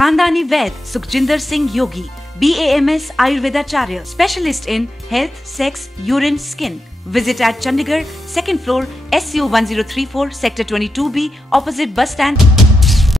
खानदानी वैद Sukhjinder Singh Yogi B A M S Ayurvedacharya, specialist in health, sex, urine, skin. Visit at Chandigarh, second floor, SU 1034, sector 22B, opposite bus stand.